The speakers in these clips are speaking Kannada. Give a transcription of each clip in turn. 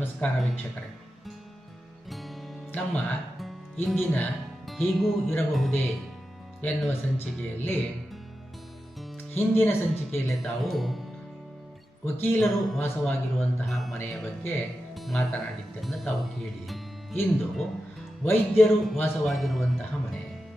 ನಮಸ್ಕಾರ ವೀಕ್ಷಕರೇ. ನಮ್ಮ ಇಂದಿನ ಹೀಗೂ ಇರಬಹುದೇ ಎನ್ನುವ ಸಂಚಿಕೆಯಲ್ಲಿ ಹಿಂದಿನ ಸಂಚಿಕೆಯಲ್ಲಿ ತಾವು ವಕೀಲರು ವಾಸವಾಗಿರುವಂತಹ ಮನೆಯ ಬಗ್ಗೆ ಮಾತನಾಡಿದ್ದನ್ನು ತಾವು ಕೇಳಿ. ಇಂದು ವೈದ್ಯರು ವಾಸವಾಗಿರುವಂತಹ ಮನೆ.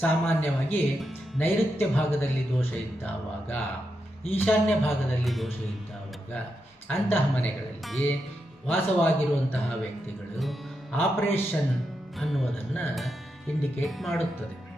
ಸಾಮಾನ್ಯವಾಗಿ ನೈಋತ್ಯ ಭಾಗದಲ್ಲಿ ದೋಷ ಇದ್ದಾವಾಗ ಈಶಾನ್ಯ ಭಾಗದಲ್ಲಿ ದೋಷ ಇದ್ದಾವಾಗ ಅಂತಹ ಮನೆಗಳಲ್ಲಿ ವಾಸವಾಗಿರುವಂತಹ ವ್ಯಕ್ತಿಗಳು ಆಪರೇಷನ್ ಅನ್ನುವುದನ್ನು ಇಂಡಿಕೇಟ್ ಮಾಡುತ್ತದೆ.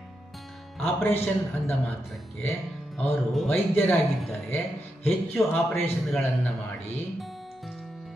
ಆಪರೇಷನ್ ಅಂದ ಮಾತ್ರಕ್ಕೆ ಅವರು ವೈದ್ಯರಾಗಿದ್ದರೆ ಹೆಚ್ಚು ಆಪರೇಷನ್ಗಳನ್ನು ಮಾಡಿ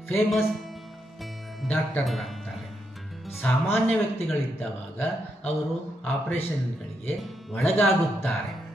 ಫೇಮಸ್ ಡಾಕ್ಟರ್ಗಳಾಗ್ತಾರೆ. ಸಾಮಾನ್ಯ ವ್ಯಕ್ತಿಗಳಿದ್ದವಾಗ ಅವರು ಆಪರೇಷನ್ಗಳಿಗೆ ಒಳಗಾಗುತ್ತಾರೆ.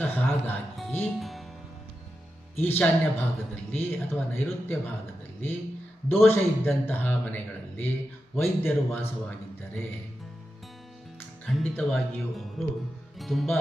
ಸೊ ಹಾಗಾಗಿ ಈಶಾನ್ಯ ಭಾಗದಲ್ಲಿ ಅಥವಾ ನೈಋತ್ಯ ಭಾಗದಲ್ಲಿ ದೋಷ ಇದ್ದಂತಹ ಮನೆಗಳಲ್ಲಿ ವೈದ್ಯರು ವಾಸವಾಗಿದ್ದರೆ ಖಂಡಿತವಾಗಿಯೂ ಅವರು ತುಂಬ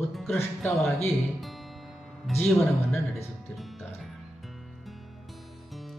ಉತ್ಕೃಷ್ಟವಾಗಿ ಜೀವನವನ್ನು ನಡೆಸುತ್ತಿರುತ್ತಾರೆ.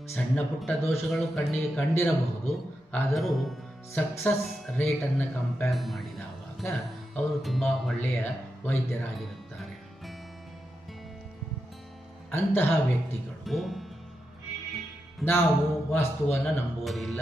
ಸಣ್ಣ ಪುಟ್ಟ ದೋಷಗಳು ಕಣ್ಣಿಗೆ ಕಂಡಿರಬಹುದು, ಆದರೂ ಸಕ್ಸಸ್ ರೇಟನ್ನು ಕಂಪೇರ್ ಮಾಡಿದಾಗ ಅವರು ತುಂಬ ಒಳ್ಳೆಯ ವೈದ್ಯರಾಗಿರುತ್ತಾರೆ. ಅಂತಹ ವ್ಯಕ್ತಿಗಳು ನಾವು ವಾಸ್ತುವನ್ನು ನಂಬುವುದಿಲ್ಲ.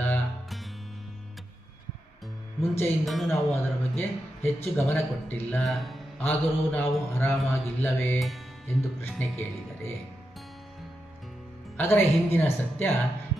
ಮುಂಚೆಯಿಂದಲೂ ನಾವು ಅದರ ಬಗ್ಗೆ ಹೆಚ್ಚು ಗಮನ ಕೊಟ್ಟಿಲ್ಲ. ಆದರೂ ನಾವು ಆರಾಮಾಗಿಲ್ಲವೇ ಎಂದು ಪ್ರಶ್ನೆ ಕೇಳಿದರೆ, ಅದರ ಹಿಂದಿನ ಸತ್ಯ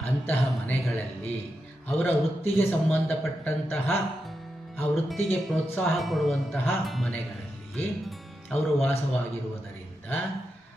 ಅಂತಹ ಮನೆಗಳಲ್ಲಿ ಅವರ ವೃತ್ತಿಗೆ ಸಂಬಂಧಪಟ್ಟಂತಹ, ಆ ವೃತ್ತಿಗೆ ಪ್ರೋತ್ಸಾಹ ಕೊಡುವಂತಹ ಮನೆಗಳಲ್ಲಿ ಅವರು ವಾಸವಾಗಿರುವುದರಿಂದ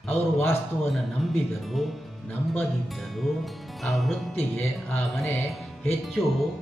ಅವರು ವಾಸ್ತುವನ್ನು ನಂಬಿದರು, ನಂಬದಿದ್ದರೂ, ಆ ವೃತ್ತಿಗೆ ಆ ಮನೆ ಹೆಚ್ಚು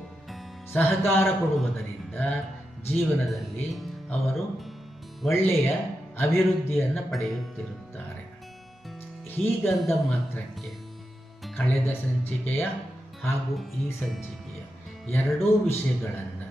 ಸಹಕಾರ ಕೊಡುವುದರಿಂದ ಜೀವನದಲ್ಲಿ ಅವರು ಒಳ್ಳೆಯ ಅಭಿವೃದ್ಧಿಯನ್ನು ಪಡೆಯುತ್ತಿರುತ್ತಾರೆ. ಹೀಗಂದ ಮಾತ್ರಕ್ಕೆ ಕಳೆದ ಸಂಚಿಕೆಯ ಹಾಗೂ ಈ ಸಂಚಿಕೆಯ ಎರಡೂ ವಿಷಯಗಳನ್ನು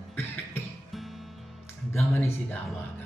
ಗಮನಿಸಿದವಾಗ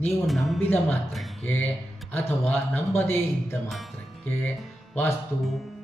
ನೀವು ನಂಬಿದ ಮಾತ್ರಕ್ಕೆ ಅಥವಾ ನಂಬದೇ ಇದ್ದ ಮಾತ್ರಕ್ಕೆ ವಾಸ್ತು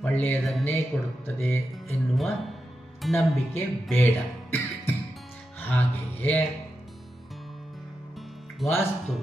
ಒಳ್ಳೆಯದನ್ನೇ ಕೊಡುತ್ತದೆ ಎನ್ನುವ ನಂಬಿಕೆ ಬೇಡ. ಹಾಗೆಯೇ ವಾಸ್ತು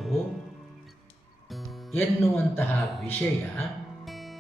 ಎನ್ನುವಂತಹ ವಿಷಯ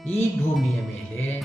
ಈ ಭೂಮಿಯ ಮೇಲೆ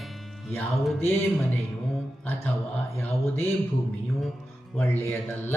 ಯಾವುದೇ ಮನೆಯು ಅಥವಾ ಯಾವುದೇ ಭೂಮಿಯು ಒಳ್ಳೆಯದಲ್ಲ.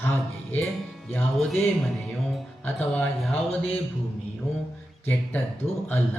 ಹಾಗೆಯೇ ಯಾವುದೇ ಮನೆಯು ಅಥವಾ ಯಾವುದೇ ಭೂಮಿಯು ಕೆಟ್ಟದ್ದು ಅಲ್ಲ.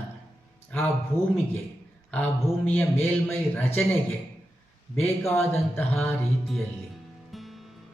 ಆ ಭೂಮಿಗೆ, ಆ ಭೂಮಿಯ ಮೇಲ್ಮೈ ರಚನೆಗೆ ಬೇಕಾದಂತಹ ರೀತಿಯಲ್ಲಿ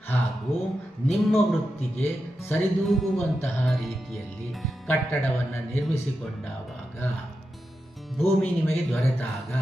ಹಾಗೂ ನಿಮ್ಮ ವೃತ್ತಿಗೆ ಸರಿದೂಗುವಂತಹ ರೀತಿಯಲ್ಲಿ ಕಟ್ಟಡವನ್ನು ನಿರ್ಮಿಸಿಕೊಂಡಾಗ ಭೂಮಿ ನಿಮಗೆ ದೊರೆತಾಗ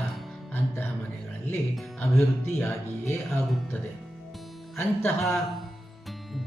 ಅಂತಹ ಮನೆಗಳಲ್ಲಿ ಅಭಿವೃದ್ಧಿಯಾಗಿಯೇ ಆಗುತ್ತದೆ. ಅಂತಹ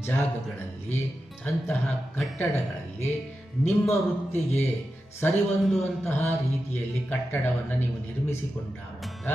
ಜಾಗಗಳಲ್ಲಿ, ಅಂತಹ ಕಟ್ಟಡಗಳಲ್ಲಿ ನಿಮ್ಮ ವೃತ್ತಿಗೆ ಸರಿಹೊಂದುವಂತಹ ರೀತಿಯಲ್ಲಿ ಕಟ್ಟಡವನ್ನು ನೀವು ನಿರ್ಮಿಸಿಕೊಂಡಾಗ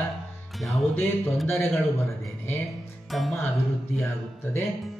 ಯಾವುದೇ ತೊಂದರೆಗಳು ಬರದೇನೆ ತಮ್ಮ ಅಭಿವೃದ್ಧಿಯಾಗುತ್ತದೆ.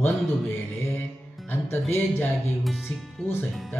ಒಂದು ವೇಳೆ ಅಂಥದೇ ಜಾಗೆಯು ಸಿಕ್ಕೂ ಸಹಿತ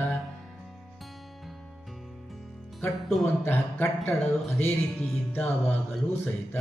ಕಟ್ಟುವಂತಹ ಕಟ್ಟಡ ಅದೇ ರೀತಿ ಇದ್ದಾವಾಗಲೂ ಸಹಿತ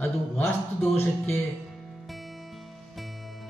ಅದು ವಾಸ್ತು ದೋಷಕ್ಕೆ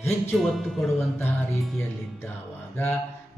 ಹೆಚ್ಚು ಒತ್ತು ಕೊಡುವಂತಹ ರೀತಿಯಲ್ಲಿದ್ದಾವಾಗ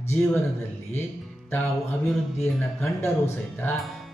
ಜೀವನದಲ್ಲಿ ತಾವು ಅಭಿವೃದ್ಧಿಯನ್ನು ಕಂಡರೂ ಸಹಿತ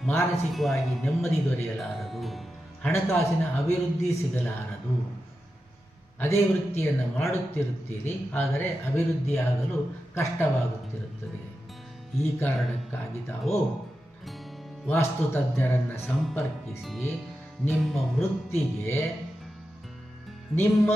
ಮಾನಸಿಕವಾಗಿ ನೆಮ್ಮದಿ ದೊರೆಯಲಾರದು. ಹಣಕಾಸಿನ ಅಭಿವೃದ್ಧಿ ಸಿಗಲಾರದು. ಅದೇ ವೃತ್ತಿಯನ್ನು ಮಾಡುತ್ತಿರುತ್ತೀರಿ, ಆದರೆ ಅಭಿವೃದ್ಧಿಯಾಗಲು ಕಷ್ಟವಾಗುತ್ತಿರುತ್ತದೆ. ಈ ಕಾರಣಕ್ಕಾಗಿ ತಾವು ವಾಸ್ತುತಜ್ಞರನ್ನು ಸಂಪರ್ಕಿಸಿ ನಿಮ್ಮ ವೃತ್ತಿಗೆ ನಿಮ್ಮ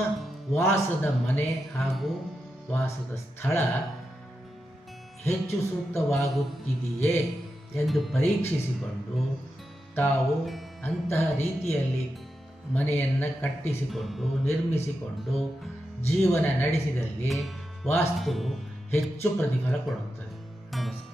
ವಾಸದ ಮನೆ ಹಾಗೂ ವಾಸದ ಸ್ಥಳ ಹೆಚ್ಚು ಸೂಕ್ತವಾಗುತ್ತಿದೆಯೇ ಎಂದು ಪರೀಕ್ಷಿಸಿಕೊಂಡು ತಾವು ಅಂತಹ ರೀತಿಯಲ್ಲಿ ಮನೆಯನ್ನು ಕಟ್ಟಿಸಿಕೊಂಡು, ನಿರ್ಮಿಸಿಕೊಂಡು ಜೀವನ ನಡೆಸಿದಲ್ಲಿ ವಾಸ್ತು ಹೆಚ್ಚು ಪ್ರತಿಫಲ ಕೊಡುತ್ತದೆ. ನಮಸ್ಕಾರ.